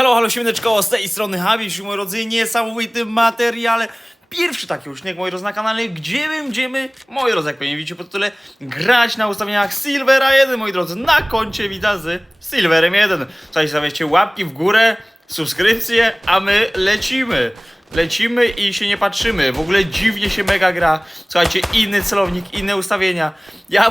Halo, halo, siemneczko, z tej strony Habisz, moi drodzy, niesamowity materiale. Pierwszy taki odcinek, moi drodzy, na kanale, gdzie będziemy, moi drodzy, jak pewnie widzicie po tytule, grać na ustawieniach Silvera 1, moi drodzy, na koncie wita z Silverem 1. Słuchajcie, stawiacie łapki w górę, subskrypcje, a my lecimy. Lecimy i się nie patrzymy. W ogóle dziwnie się mega gra. Słuchajcie, inny celownik, inne ustawienia. Ja,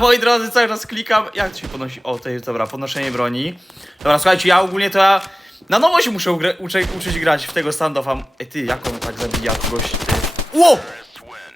moi drodzy, cały czas klikam. Jak to się podnosi? O, to jest dobra, podnoszenie broni. Dobra, słuchajcie, ja ogólnie to ja na nowo się muszę uczy, uczyć grać w tego standoffa. Ej, ty, jak on tak zabija kogoś, ty? Ło!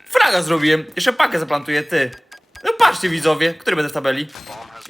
Fraga zrobiłem. Jeszcze pakę zaplantuję, ty. No patrzcie, widzowie, który będę w tabeli?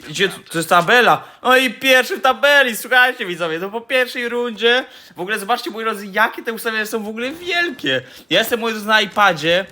Gdzie tu, to jest tabela? No i pierwszy w tabeli, słuchajcie widzowie, no po pierwszej rundzie, w ogóle zobaczcie moi drodzy, jakie te ustawienia są w ogóle wielkie. Ja jestem moi drodzy na iPadzie,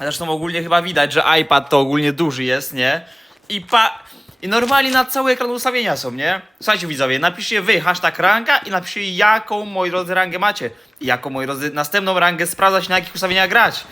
zresztą ogólnie chyba widać, że iPad to ogólnie duży jest, nie? I pa... I normalnie na cały ekran ustawienia są, nie? Słuchajcie widzowie, napiszcie wy hashtag ranga i napiszcie jaką, moi drodzy, rangę macie. I jaką, moi drodzy, następną rangę sprawdzać, na jakich ustawieniach grać.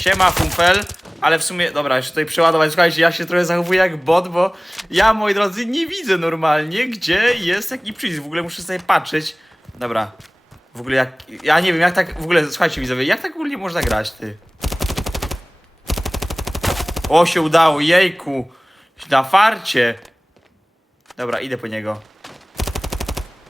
Siema, Fumfel. Ale w sumie, dobra, jeszcze tutaj przeładować. Słuchajcie, ja się trochę zachowuję jak bot, bo ja, moi drodzy, nie widzę normalnie, gdzie jest jaki przycisk. W ogóle muszę sobie patrzeć. Dobra. W ogóle jak. Ja nie wiem, jak tak. W ogóle, słuchajcie, widzowie, jak tak ogólnie można grać, ty? O, się udało, jejku. Na farcie. Dobra, idę po niego.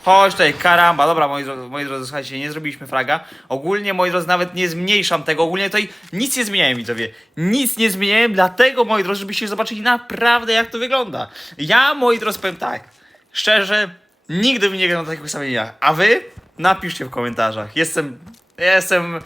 Chodź tutaj, karamba. Dobra, moi moi drodzy, słuchajcie, nie zrobiliśmy fraga. Ogólnie, moi drodzy, nawet nie zmniejszam tego. Ogólnie tutaj nic nie zmieniałem, widzowie. Nic nie zmieniałem, dlatego, moi drodzy, żebyście zobaczyli naprawdę, jak to wygląda. Ja, moi drodzy, powiem tak. Szczerze, nigdy bym nie grał na takich ustawieniach. A wy? Napiszcie w komentarzach. Jestem, jestem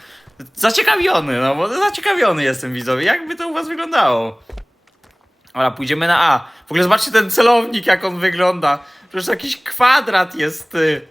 zaciekawiony, no bo zaciekawiony jestem, widzowie. Jakby to u was wyglądało? Dobra, pójdziemy na A. W ogóle zobaczcie ten celownik, jak on wygląda. Przecież jakiś kwadrat jest. Ty.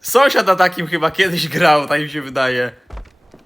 Sąsiad na takim chyba kiedyś grał, tak mi się wydaje.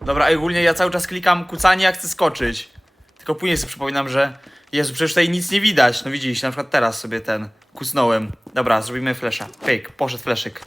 Dobra, a ogólnie ja cały czas klikam kucanie, jak chcę skoczyć. Tylko później sobie przypominam, że. Jezu, przecież tutaj nic nie widać. No widzieliście, na przykład teraz sobie ten kucnąłem. Dobra, zrobimy flesza. Pyk, poszedł fleszyk.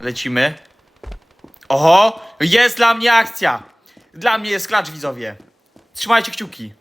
Lecimy. Oho! Jest dla mnie akcja! Dla mnie jest klacz, widzowie. Trzymajcie kciuki.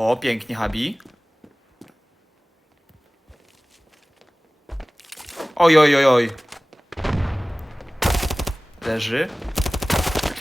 O, pięknie, Habi. Oj, oj, oj, oj. Leży.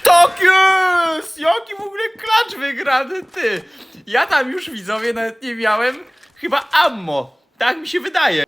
Tak jest! Jaki w ogóle klacz wygrany, ty! Ja tam już, widzowie, nawet nie miałem chyba ammo. Tak mi się wydaje.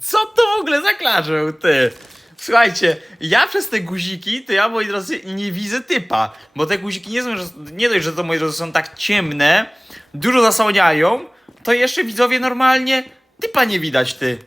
Co to w ogóle za klaczę, ty? Słuchajcie, ja przez te guziki, to ja, moi drodzy, nie widzę typa. Bo te guziki nie są, nie dość, że to, moi drodzy, są tak ciemne, dużo zasłaniają, to jeszcze, widzowie, normalnie typa nie widać, ty.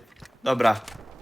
Dobra,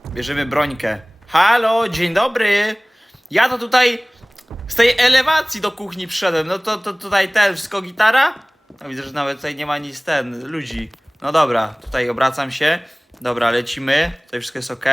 bierzemy brońkę. Halo, dzień dobry. Ja to tutaj z tej elewacji do kuchni przyszedłem. No to, to tutaj ten, wszystko gitara? No widzę, że nawet tutaj nie ma nic ten, ludzi. No dobra, tutaj obracam się. Dobra, lecimy. Tutaj wszystko jest ok.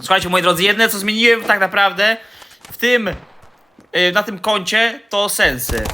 Słuchajcie, moi drodzy, jedne co zmieniłem tak naprawdę w tym, yy, na tym koncie to sensy.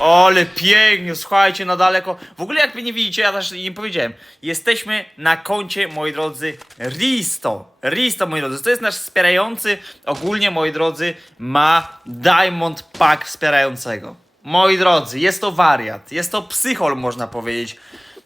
Ale pięknie, słuchajcie, na daleko. W ogóle jak wy nie widzicie, ja też nie powiedziałem. Jesteśmy na koncie, moi drodzy, Risto. Risto, moi drodzy, to jest nasz wspierający, ogólnie, moi drodzy, ma Diamond Pack wspierającego. Moi drodzy, jest to wariat, jest to psychol, można powiedzieć.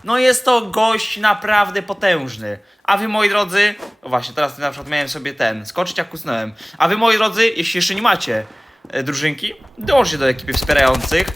No jest to gość naprawdę potężny. A wy, moi drodzy, o właśnie, teraz na przykład miałem sobie ten, skoczyć jak kusnąłem. A wy, moi drodzy, jeśli jeszcze nie macie e, drużynki, dołączcie do ekipy wspierających.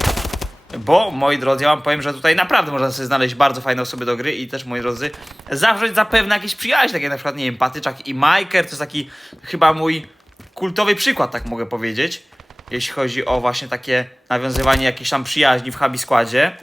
Bo, moi drodzy, ja wam powiem, że tutaj naprawdę można sobie znaleźć bardzo fajne osoby do gry i też, moi drodzy, zawrzeć zapewne jakieś przyjaźnie, takie na przykład, nie wiem, Patyczak i Majker, to jest taki chyba mój kultowy przykład, tak mogę powiedzieć, jeśli chodzi o właśnie takie nawiązywanie jakiejś tam przyjaźni w Habi składzie.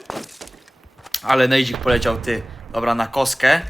Ale Nejdzik poleciał, ty, dobra, na koskę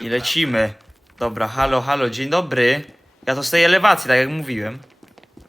i lecimy. Dobra, halo, halo, dzień dobry. Ja to z tej elewacji, tak jak mówiłem.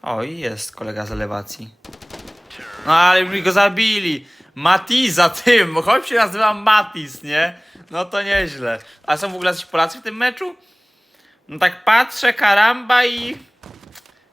O, i jest kolega z elewacji. No ale mi go zabili. Matiza tym, bo choć się nazywa Matis, nie? No to nieźle. A są w ogóle jacyś Polacy w tym meczu? No tak patrzę, karamba i...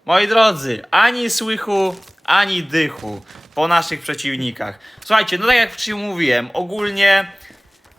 Moi drodzy, ani słychu, ani dychu po naszych przeciwnikach. Słuchajcie, no tak jak wcześniej mówiłem, ogólnie...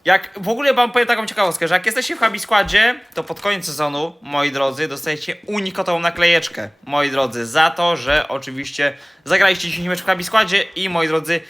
Jak w ogóle wam powiem taką ciekawostkę, że jak jesteście w Habi składzie, to pod koniec sezonu, moi drodzy, dostajecie unikatową naklejeczkę, moi drodzy, za to, że oczywiście zagraliście 10 meczów w Habi składzie i moi drodzy,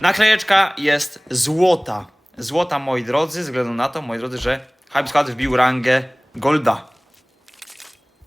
naklejeczka jest złota. Złota, moi drodzy, ze względu na to, moi drodzy, że Habi skład wbił rangę Golda.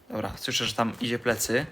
Dobra, słyszę, że tam idzie plecy.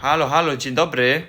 Halo, halo, dzień dobry.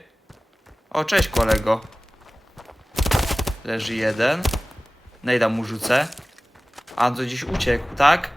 O, cześć kolego. Leży jeden. Nejda mu rzucę. A on to gdzieś uciekł, tak?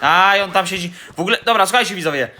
A, i on tam siedzi. W ogóle, dobra, słuchajcie widzowie.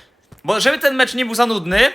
Bo żeby ten mecz nie był za nudny,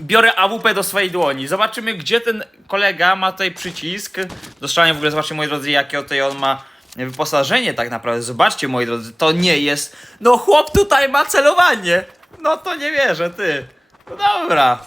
biorę AWP do swojej dłoni. Zobaczymy, gdzie ten kolega ma tutaj przycisk. Do w ogóle zobaczcie, moi drodzy, jakie tutaj on ma wyposażenie tak naprawdę. Zobaczcie, moi drodzy, to nie jest... No chłop tutaj ma celowanie. No to nie wierzę, ty. No dobra.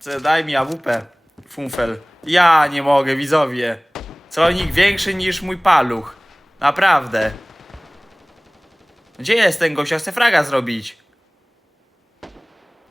Co, daj mi AWP. Funfel. Ja nie mogę, widzowie. Celownik większy niż mój paluch. Naprawdę. Gdzie jest ten gość? Ja chcę fraga zrobić.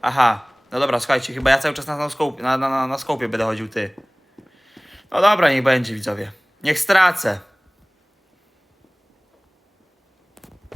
Aha. No dobra, słuchajcie, chyba ja cały czas na, na, na, na, na skopie będę chodził, ty. No dobra, niech będzie, widzowie. Niech stracę.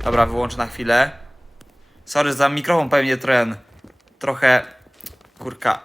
Dobra, wyłączę na chwilę. Sorry za mikrofon, pewnie tren. Trochę... Kurka.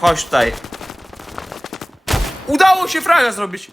Chodź tutaj. Udało się fraga zrobić.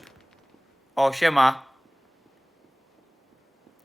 O, siema.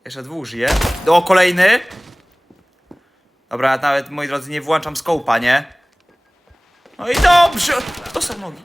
Jeszcze dwóch żyje. O, kolejny. Dobra, nawet moi drodzy nie włączam skołpa, nie? No i dobrze! To są nogi.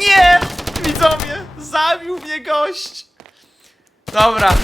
Nie! Widzowie, zabił mnie gość! Dobra.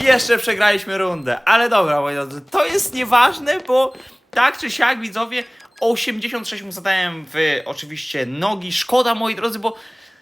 Jeszcze przegraliśmy rundę, ale dobra, moi drodzy, to jest nieważne, bo tak czy siak, widzowie, 86 mu zadałem w oczywiście nogi. Szkoda, moi drodzy, bo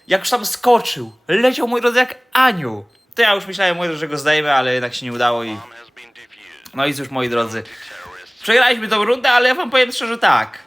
jak już tam skoczył, leciał, moi drodzy, jak anioł. To ja już myślałem, moi drodzy, że go zdejmę, ale jednak się nie udało i... No i cóż, moi drodzy, Przegraliśmy tą rundę, ale ja wam powiem szczerze tak.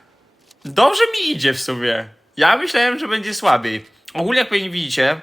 Dobrze mi idzie w sumie. Ja myślałem, że będzie słabiej. Ogólnie jak pewnie widzicie,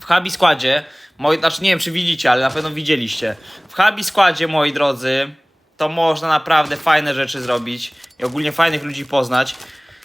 w Habi składzie, moi, znaczy nie wiem czy widzicie, ale na pewno widzieliście. W Habi składzie, moi drodzy, to można naprawdę fajne rzeczy zrobić i ogólnie fajnych ludzi poznać.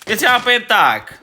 Więc ja powiem tak.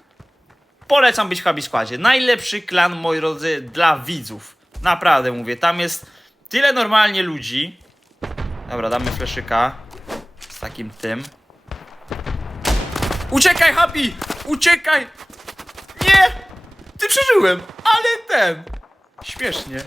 Polecam być w Habi składzie. Najlepszy klan, moi drodzy, dla widzów. Naprawdę mówię, tam jest tyle normalnie ludzi. Dobra, damy fleszyka z takim tym. Uciekaj, Happy! Uciekaj! Nie! Ty przeżyłem, ale ten! Śmiesznie.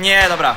Nie, dobra.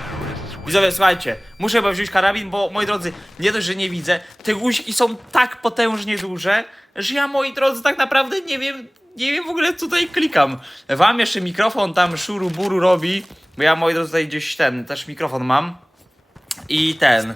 Widzowie, słuchajcie, muszę chyba wziąć karabin, bo moi drodzy, nie dość, że nie widzę, te guziki są tak potężnie duże, że ja, moi drodzy, tak naprawdę nie wiem, nie wiem w ogóle, tutaj klikam. Wam jeszcze mikrofon tam szuru buru robi, bo ja, moi drodzy, tutaj gdzieś ten, też mikrofon mam. I ten.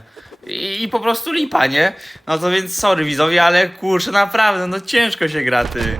I, I po prostu lipa, nie? No to więc sorry widzowie, ale kurczę, naprawdę, no ciężko się gra, ty.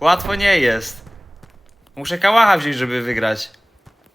Łatwo nie jest. Muszę kałacha wziąć, żeby wygrać.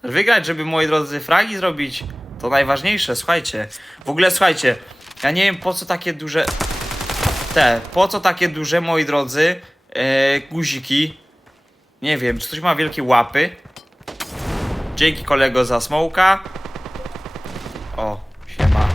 Wygrać, żeby moi drodzy fragi zrobić, to najważniejsze, słuchajcie. W ogóle słuchajcie, ja nie wiem po co takie duże. Te, po co takie duże, moi drodzy, e, guziki. Nie wiem, czy ktoś ma wielkie łapy. Dzięki kolego za smołka. O, siema.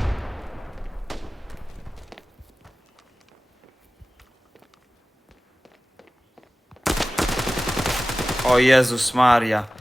O Jezus Maria.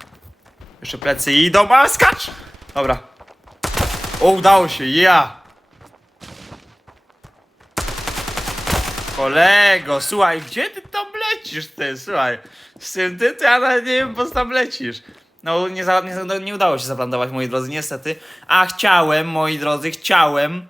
Jeszcze plecy idą, a skacz! Dobra. O, udało się, ja! Kolego, słuchaj, gdzie ty tam lecisz ty, słuchaj. Z tym ty, ty, ja nawet nie wiem, po co tam lecisz. No, nie, za, nie, no, nie udało się zaplantować, moi drodzy, niestety. A chciałem, moi drodzy, chciałem.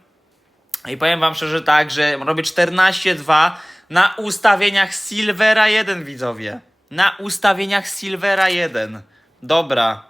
I powiem wam szczerze tak, że robię 14-2 na ustawieniach Silvera 1, widzowie. Na ustawieniach Silvera 1. Dobra.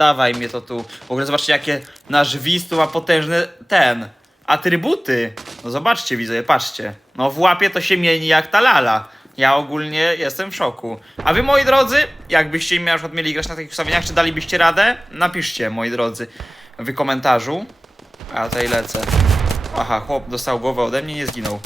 Dawaj mnie to tu. W ogóle zobaczcie, jakie nasz Wiz ma potężny ten. Atrybuty. No zobaczcie, widzowie, patrzcie. No w łapie to się mieni jak ta lala. Ja ogólnie jestem w szoku. A wy, moi drodzy, jakbyście na przykład mieli grać na takich ustawieniach, czy dalibyście radę? Napiszcie, moi drodzy, w komentarzu. A tutaj lecę. Aha, chłop dostał głowę ode mnie, nie zginął.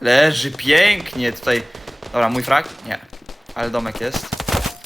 Leży pięknie tutaj. Dobra, mój frag? Nie. Ale domek jest.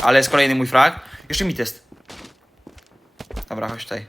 Ale jest kolejny mój frag. Jeszcze mit jest. Dobra, chodź tutaj.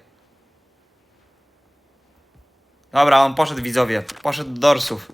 Dobra, on poszedł widzowie. Poszedł do dorsów.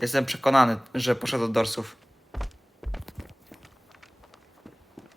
Jestem przekonany, że poszedł do dorsów.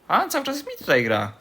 A, cały czas mi tutaj gra.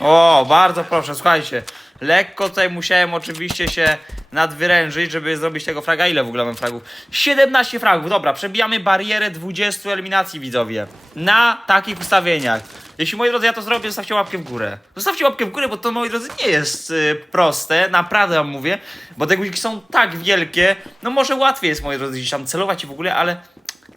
O, bardzo proszę, słuchajcie. Lekko tutaj musiałem oczywiście się nadwyrężyć, żeby zrobić tego fraga. Ile w ogóle mam fragów? 17 fragów, dobra, przebijamy barierę 20 eliminacji, widzowie. Na takich ustawieniach. Jeśli, moi drodzy, ja to zrobię, zostawcie łapkę w górę. Zostawcie łapkę w górę, bo to, moi drodzy, nie jest y, proste, naprawdę wam mówię, bo te guziki są tak wielkie, no może łatwiej jest, moi drodzy, gdzieś tam celować i w ogóle, ale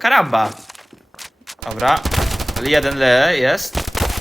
karamba. Dobra, jeden le jest,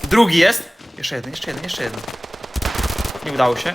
drugi jest, jeszcze jeden, jeszcze jeden, jeszcze jeden. Nie udało się.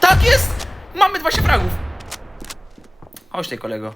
Tak jest! Mamy 20 fragów. Chodź tutaj, kolego.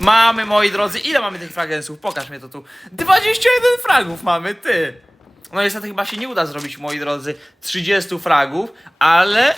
Mamy, moi drodzy, ile mamy tych fragensów? Pokaż mnie to tu. 21 fragów mamy, ty! No niestety chyba się nie uda zrobić, moi drodzy, 30 fragów, ale...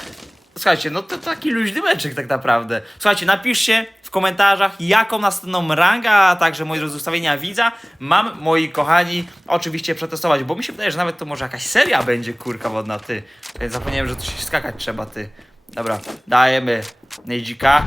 Słuchajcie, no to taki luźny meczek tak naprawdę. Słuchajcie, napiszcie komentarzach, jaką następną rangę, a także, drodzy, ustawienia widza mam, moi kochani, oczywiście przetestować, bo mi się wydaje, że nawet to może jakaś seria będzie, kurka wodna, ty. Zapomniałem, że tu się skakać trzeba, ty. Dobra, dajemy Nejdzika.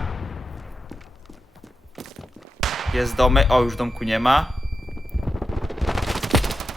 Jest domy. O, już domku nie ma.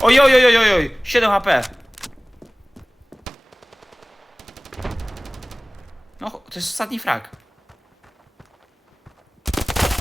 Oj, oj, oj, oj, oj. 7 HP. No, to jest ostatni frag.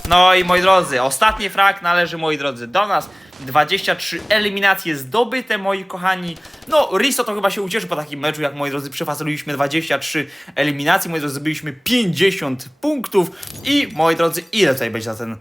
No i moi drodzy, ostatni frag należy, moi drodzy, do nas. 23 eliminacje zdobyte, moi kochani. No, Risto to chyba się ucieszy po takim meczu, jak moi drodzy, przyfacyliliśmy 23 eliminacje, moi drodzy, zdobyliśmy 50 punktów i, moi drodzy, ile tutaj będzie za ten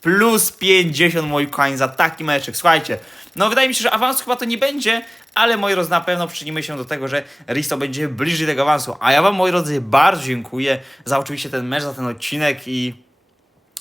plus 50 moi kochani za taki meczek. Słuchajcie, no wydaje mi się, że awansu chyba to nie będzie, ale moi drodzy, na pewno przyczynimy się do tego, że Risto będzie bliżej tego awansu. A ja wam, moi drodzy, bardzo dziękuję za oczywiście ten mecz, za ten odcinek i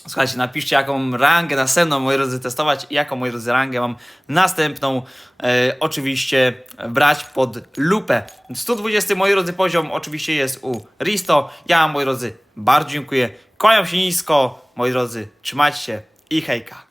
Słuchajcie, napiszcie jaką rangę następną, moi drodzy, testować i jaką, moi drodzy, rangę mam następną e, oczywiście brać pod lupę. 120, moi drodzy, poziom oczywiście jest u Risto. Ja, moi drodzy, bardzo dziękuję. Kłaniam się nisko, moi drodzy, trzymajcie się i hejka.